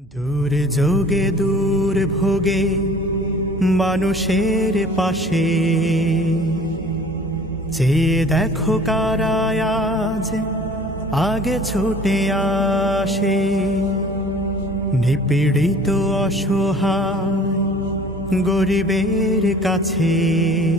দূর যোগে, দূর ভোগে, মানুষের পাশে। যে দেখো কারায়াজ আগে ছোটে আসে। নিপীড়িত, অসহায়, গরিবের কাছে।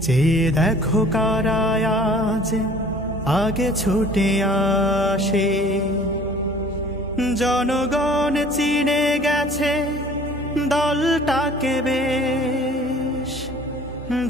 যে দেখো কারায় আজ, আগে ছোটে আসে। জনগণ চিনে গেছে দলটাকে বেশ।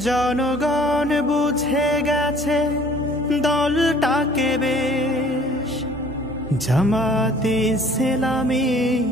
জনগণ বুঝে গেছে দলটাকে বেশ। জামাতে ইসলামী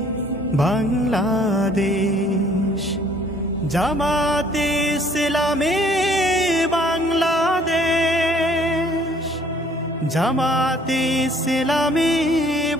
বাংলাদেশ। জামাতে ইসলামী জামাতে ইসলামী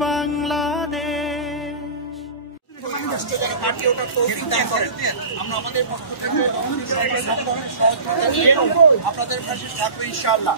বাংলাদেশ। রাষ্ট্র যারা পার্টি ওটা তৌফিক দান করেন আমরা আমাদের পক্ষ থেকে সহযোগিতা নিয়ে আপনাদের পাশে থাকব ইনশাআল্লাহ।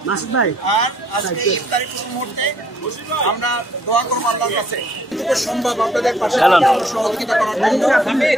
আর আজকে ইফতারি মুহূর্তে আমরা দোয়া করব আল্লাহর কাছে। সম্ভব আপনাদের পাশে। সহযোগিতা করার জন্য।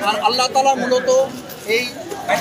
আর আল্লাহ তালা মূলত এই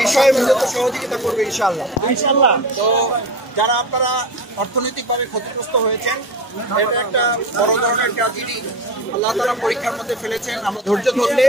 বিষয়ে মূলত সহযোগিতা করবে ইনশাআল্লাহ। তো যারা আপনারা অর্থনৈতিকভাবে ক্ষতিগ্রস্ত হয়েছেন এটা একটা বড় ধরনের ট্র্যাজেডি আল্লাহ তালা পরীক্ষার মধ্যে ফেলেছেন আমরা ধৈর্য ধরলে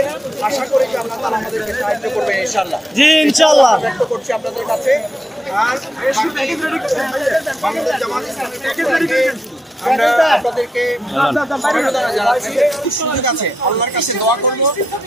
আশা করি যে আল্লাহ তালা আমাদেরকে সাহায্য করবে ইনশাআল্লাহ। জি ইনশাল্লাহ ব্যক্ত করছি আপনাদের কাছে। আর বাংলাদেশ জামাত ইসলামী আমরা আপনাদেরকে সমবেদনা জানাচ্ছি। সুযোগ আছে আল্লাহর কাছে দোয়া করব।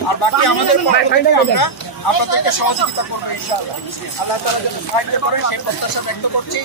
আর বাকি আমাদের আমরা আপনাদেরকে সহযোগিতা করব ইনশাআল্লাহ। আল্লাহ সাহায্য করেন সেই প্রত্যাশা ব্যক্ত করছি।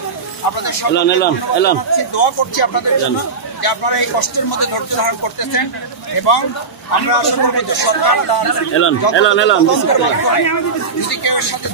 আপনাদের সকলকে দোয়া করছি আপনাদের জন্য যে আপনারা এই কষ্টের মধ্যে ধৈর্য ধারণ করতেছেন এবং আমরা আশা করব যে সরকার তার যদি কেউ সাথে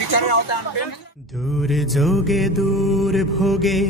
বিচারের আওতায় আনবেন। দূর যোগে দূর ভোগে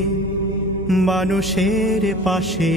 মানুষের পাশে।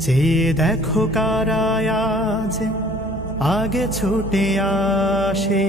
চেয়ে দেখো কারায় আগে ছুটে আসে।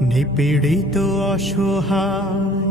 নিপীড়িত অসহায়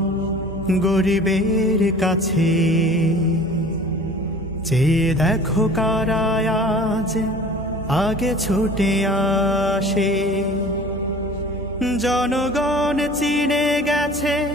গরিবের কাছে। যে দেখো কারায় আগে ছুটে আসে। জনগণ চিনে গেছে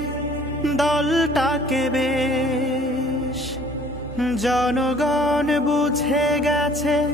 দলটাকে বেশ জনগণ বুঝে গেছে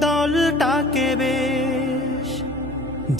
দলটাকে বেশ।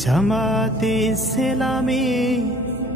জামাতে ইসলামী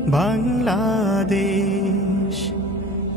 বাংলাদেশ।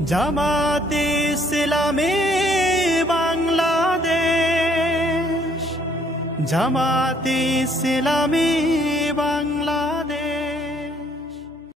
জামাতে ইসলামী বাংলাদেশ। জামাতে ইসলামী